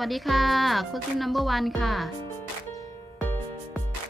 วัสดีค่ะโค้ชซิมนัมเบอร์วันค่ะ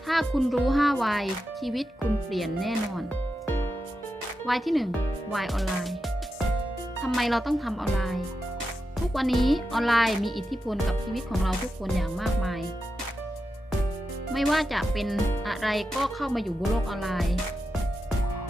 ถ้าคุณรู้5วายชีวิตคุณเปลี่ยนแน่นอนวายที่1วายออนไลน์ทำไมเราต้องทำออนไลน์ ทุกวันนี้ออนไลน์มีอิทธิพลกับชีวิตของเราทุกคนอย่างมากมาย ไม่ว่าจะเป็นอะไรก็เข้ามาอยู่บนโลกออนไลน์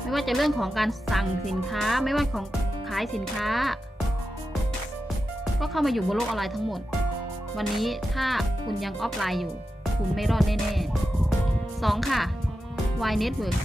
ไม่ว่าจะเรื่องของการสั่งสินค้า ไม่ว่าของขายสินค้า ก็เข้ามาอยู่บนโลกออนไลน์ทั้งหมด วันนี้ถ้าคุณยังออฟไลน์อยู่ คุณไม่รอดแน่ๆ 2. ค่ะ Y Network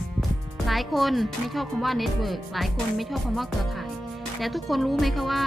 หลายคนไม่ชอบคำว่า Network หลายคนไม่ชอบคำว่าเครือข่าย แต่ทุกคนรู้ไหมคะว่า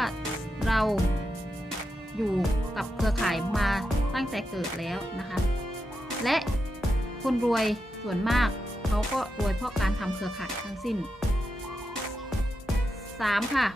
เราอยู่กับเครือข่ายมาตั้งแต่เกิดแล้วนะคะ และคนรวยส่วนมากเขาก็รวยเพราะการทำเครือข่ายทั้งสิ้น 3. ค่ะ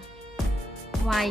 Y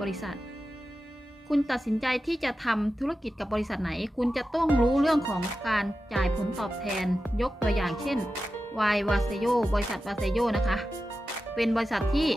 บริษัท คุณตัดสินใจที่จะทำธุรกิจกับบริษัทไหน คุณจะต้องรู้เรื่องของการจ่ายผลตอบแทน ยกตัวอย่างเช่น Y w a s e y o บริษัท w a s e y o นะคะ เป็นบริษัทที่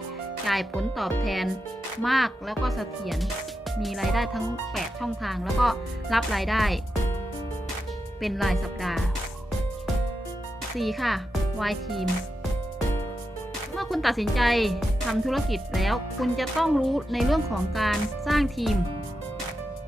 จ่ายผลตอบแทนมากแล้วก็เสถียรมีรายได้ทั้ง 8 ช่องทาง แล้วก็รับรายได้ เป็นรายสัปดาห์ 4. ค่ะ Y Team เมื่อคุณตัดสินใจทำธุรกิจแล้ว คุณจะต้องรู้ในเรื่องของการสร้างทีม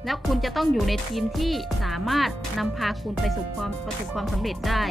แล้วคุณจะต้องอยู่ในทีมที่สามารถนำพาคุณไปสู่ความประสบความสำเร็จได้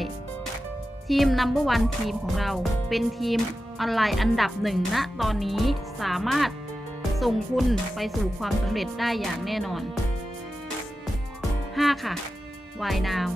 ทีม Number One ทีมของเราเป็นทีมออนไลน์อันดับหนึ่งณตอนนี้สามารถส่งคุณไปสู่ความสำเร็จได้อย่างแน่นอน 5. ค่ะ Why Now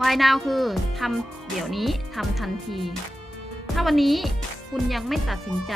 Why Now คือทำเดี๋ยวนี้ทำทันที ถ้าวันนี้คุณยังไม่ตัดสินใจ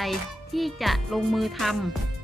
ที่จะลงมือทำ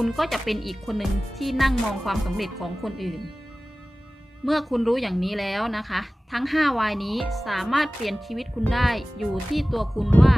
คุณก็จะเป็นอีกคนหนึ่งที่นั่งมองความสำเร็จของคนอื่น เมื่อคุณรู้อย่างนี้แล้วนะคะ ทั้ง 5 วายนี้สามารถเปลี่ยนชีวิตคุณได้อยู่ที่ตัวคุณว่า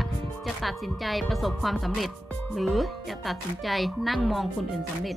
จะตัดสินใจประสบความสำเร็จ หรือจะตัดสินใจนั่งมองคนอื่นสำเร็จ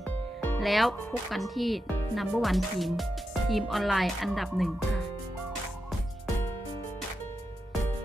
แล้วพบกันที่ Number One Team ทีมออนไลน์อันดับหนึ่งค่ะ